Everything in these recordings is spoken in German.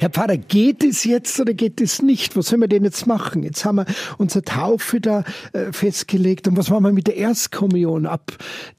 Herr Pfarrer, geht es jetzt oder geht es nicht? Was sollen wir denn jetzt machen? Jetzt haben wir unsere Taufe da äh, festgelegt. Und was machen wir mit der Erstkommunion? Ab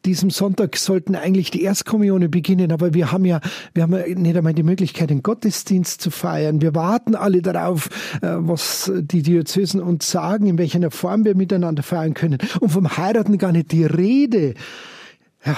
diesem Sonntag sollten eigentlich die Erstkommunione beginnen. Aber wir haben ja, wir haben ja nicht einmal die Möglichkeit, den Gottesdienst zu feiern. Wir warten alle darauf, äh, was die Diözesen uns sagen, in welcher Form wir miteinander feiern können. Und vom Heiraten gar nicht die Rede. Ja,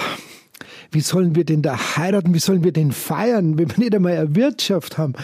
wie sollen wir denn da heiraten? Wie sollen wir denn feiern, wenn wir nicht einmal eine Wirtschaft haben?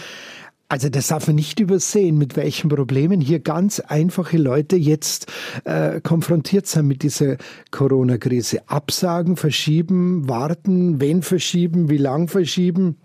Also das darf man nicht übersehen, mit welchen Problemen hier ganz einfache Leute jetzt äh, konfrontiert sind mit dieser Corona-Krise. Absagen, verschieben, warten, wenn verschieben, wie lang verschieben.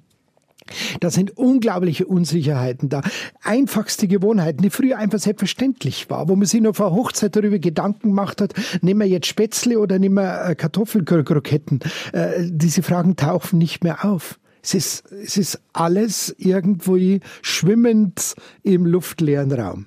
Da sind unglaubliche Unsicherheiten da. Einfachste Gewohnheiten, die früher einfach selbstverständlich war, wo man sich nur vor Hochzeit darüber Gedanken gemacht hat, nehmen wir jetzt Spätzle oder nehmen wir äh, Kartoffelkroketten. Äh, diese Fragen tauchen nicht mehr auf. Es ist, es ist alles irgendwo schwimmend im luftleeren Raum.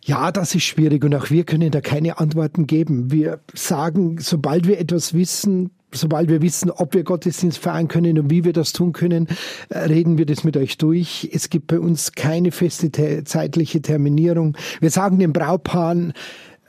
Ja, das ist schwierig und auch wir können da keine Antworten geben. Wir sagen, sobald wir etwas wissen, sobald wir wissen, ob wir Gottesdienst feiern können und wie wir das tun können, äh, reden wir das mit euch durch. Es gibt bei uns keine feste zeitliche Terminierung. Wir sagen den Braupaaren,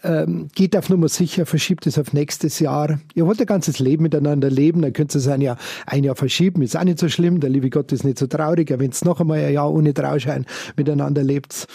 ähm, geht auf Nummer sicher, verschiebt es auf nächstes Jahr. Ihr wollt ein ganzes Leben miteinander leben, dann könnt ihr es ein Jahr, ein Jahr verschieben. Ist auch nicht so schlimm, der liebe Gott ist nicht so traurig, wenn es noch einmal ein Jahr ohne Trauschein miteinander lebt.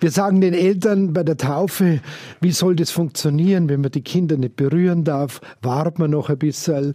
Wir sagen den Eltern bei der Taufe, wie soll das funktionieren, wenn man die Kinder nicht berühren darf? Warten wir noch ein bisschen.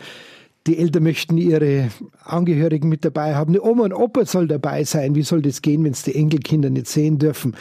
Die Eltern möchten ihre Angehörigen mit dabei haben. Die Oma und Opa soll dabei sein. Wie soll das gehen, wenn es die Enkelkinder nicht sehen dürfen?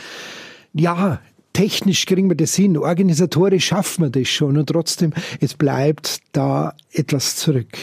Ja, technisch kriegen wir das hin, organisatorisch schaffen wir das schon und trotzdem, es bleibt da etwas zurück.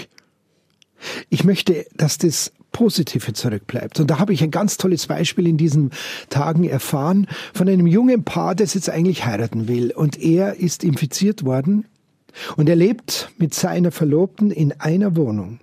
Ich möchte, dass das Positive zurückbleibt. Und da habe ich ein ganz tolles Beispiel in diesen Tagen erfahren von einem jungen Paar, das jetzt eigentlich heiraten will. Und er ist infiziert worden und er lebt mit seiner Verlobten in einer Wohnung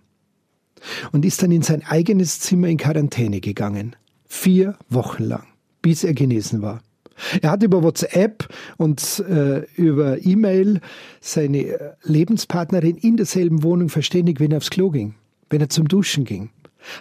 und ist dann in sein eigenes Zimmer in Quarantäne gegangen. Vier Wochen lang, bis er genesen war. Er hat über WhatsApp und äh, über E-Mail seine Lebenspartnerin in derselben Wohnung verständigt, wenn er aufs Klo ging, wenn er zum Duschen ging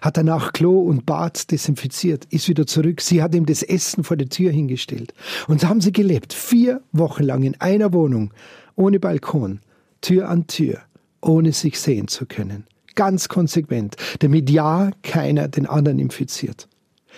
hat danach Klo und Bad desinfiziert, ist wieder zurück. Sie hat ihm das Essen vor der Tür hingestellt. Und so haben sie gelebt, vier Wochen lang in einer Wohnung, ohne Balkon, Tür an Tür, ohne sich sehen zu können. Ganz konsequent, damit ja keiner den anderen infiziert.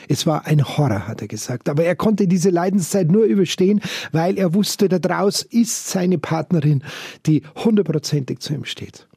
Es war ein Horror, hat er gesagt. Aber er konnte diese Leidenszeit nur überstehen, weil er wusste, da draus ist seine Partnerin, die hundertprozentig zu ihm steht.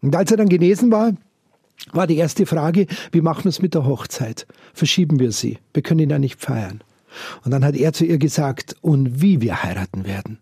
Und als er dann genesen war, war die erste Frage, wie machen wir es mit der Hochzeit? Verschieben wir sie. Wir können ihn ja nicht feiern. Und dann hat er zu ihr gesagt, und wie wir heiraten werden.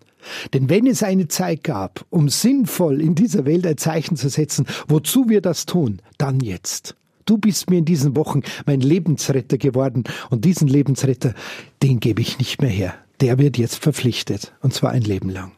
Denn wenn es eine Zeit gab, um sinnvoll in dieser Welt ein Zeichen zu setzen, wozu wir das tun, dann jetzt. Du bist mir in diesen Wochen mein Lebensretter geworden und diesen Lebensretter, den gebe ich nicht mehr her. Der wird jetzt verpflichtet und zwar ein Leben lang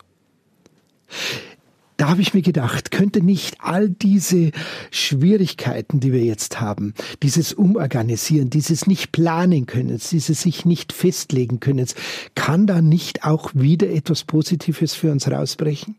da habe ich mir gedacht, könnte nicht all diese Schwierigkeiten, die wir jetzt haben, dieses Umorganisieren, dieses nicht planen können, dieses sich nicht festlegen können, kann da nicht auch wieder etwas Positives für uns rausbrechen?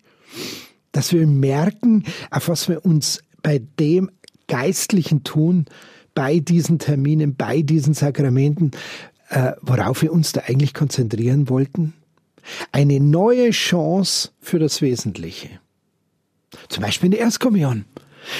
Dass wir merken, auf was wir uns bei dem Geistlichen tun, bei diesen Terminen, bei diesen Sakramenten, äh, worauf wir uns da eigentlich konzentrieren wollten? Eine neue Chance für das Wesentliche. Zum Beispiel in der Erstkommunion.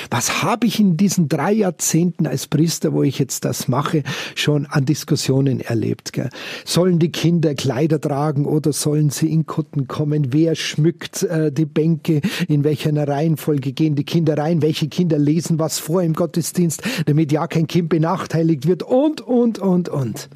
Was habe ich in diesen drei Jahrzehnten als Priester, wo ich jetzt das mache, schon an Diskussionen erlebt? Gell? Sollen die Kinder Kleider tragen oder sollen sie in Kutten kommen? Wer schmückt äh, die Bänke? In welcher Reihenfolge gehen die Kinder rein? Welche Kinder lesen was vor im Gottesdienst, damit ja kein Kind benachteiligt wird? Und, und, und, und.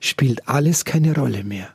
Spielt alles keine Rolle mehr.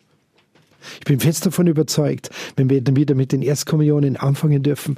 Ich bin fest davon überzeugt, wenn wir dann wieder mit den Erstkommunionen anfangen dürfen,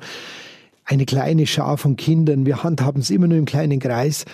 eine kleine Schar von Kindern, wir handhaben es immer nur im kleinen Kreis,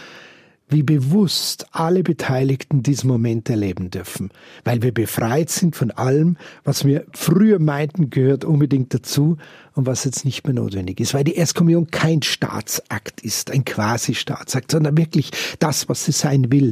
wie bewusst alle Beteiligten diesen Moment erleben dürfen, weil wir befreit sind von allem, was wir früher meinten, gehört unbedingt dazu und was jetzt nicht mehr notwendig ist, weil die Erstkommunion kein Staatsakt ist, ein Quasi-Staatsakt, sondern wirklich das, was sie sein will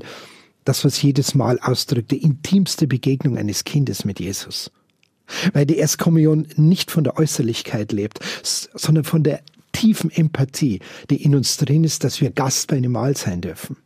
das, was jedes Mal ausdrückt, die intimste Begegnung eines Kindes mit Jesus. Weil die Erstkommunion nicht von der Äußerlichkeit lebt, sondern von der tiefen Empathie, die in uns drin ist, dass wir Gast bei einem Mahl sein dürfen.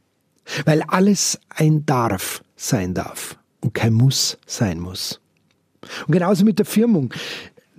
Weil alles ein Darf sein darf und kein Muss sein muss. Und genauso mit der Firmung.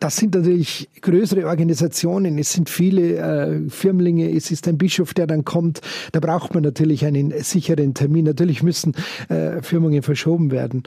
Das sind natürlich größere Organisationen, es sind viele äh, Firmlinge, es ist ein Bischof, der dann kommt. Da braucht man natürlich einen sicheren Termin. Natürlich müssen äh, Firmungen verschoben werden.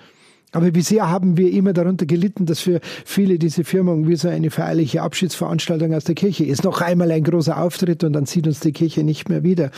Aber bisher haben wir immer darunter gelitten, dass für viele diese Firmung wie so eine feierliche Abschiedsveranstaltung aus der Kirche ist. Noch einmal ein großer Auftritt und dann sieht uns die Kirche nicht mehr wieder.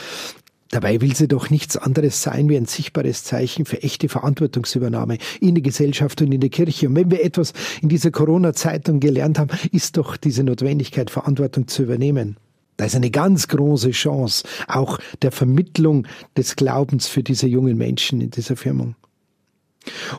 Dabei will sie doch nichts anderes sein wie ein sichtbares Zeichen für echte Verantwortungsübernahme in der Gesellschaft und in der Kirche. Und wenn wir etwas in dieser Corona-Zeitung gelernt haben, ist doch diese Notwendigkeit, Verantwortung zu übernehmen. Da ist eine ganz große Chance auch der Vermittlung des Glaubens für diese jungen Menschen in dieser Firmung.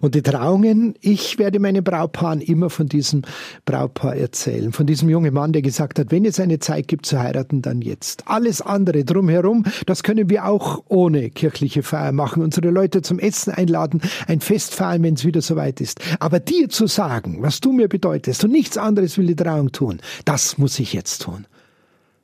Und die Trauungen, ich werde meinen Braupaaren immer von diesem Braupaar erzählen, von diesem jungen Mann, der gesagt hat, wenn es eine Zeit gibt zu heiraten, dann jetzt. Alles andere drumherum, das können wir auch ohne kirchliche Feier machen, unsere Leute zum Essen einladen, ein Fest feiern, wenn es wieder soweit ist. Aber dir zu sagen, was du mir bedeutest und nichts anderes will die Trauung tun, das muss ich jetzt tun.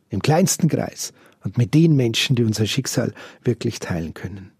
Im kleinsten Kreis und mit den Menschen, die unser Schicksal wirklich teilen können.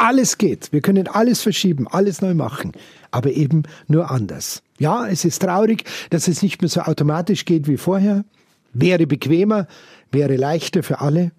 Alles geht. Wir können alles verschieben, alles neu machen, aber eben nur anders. Ja, es ist traurig, dass es nicht mehr so automatisch geht wie vorher. Wäre bequemer, wäre leichter für alle.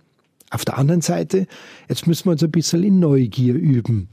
Auf der anderen Seite, jetzt müssen wir uns ein bisschen in Neugier üben.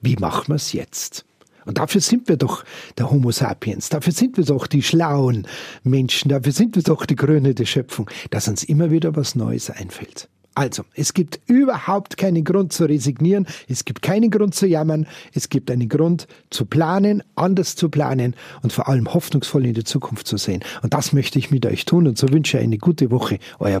Wie machen wir es jetzt? Und dafür sind wir doch der Homo sapiens, dafür sind wir doch die schlauen Menschen, dafür sind wir doch die Krone der Schöpfung, dass uns immer wieder was Neues einfällt. Also, es gibt überhaupt keinen Grund zu resignieren, es gibt keinen Grund zu jammern, es gibt einen Grund zu planen, anders zu planen und vor allem hoffnungsvoll in die Zukunft zu sehen. Und das möchte ich mit euch tun und so wünsche ich eine gute Woche, euer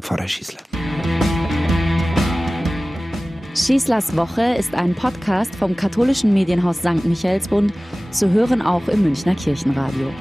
Pfarrer Schießler. Schießlers Woche ist ein Podcast vom katholischen Medienhaus St. Michaelsbund, zu hören auch im Münchner Kirchenradio.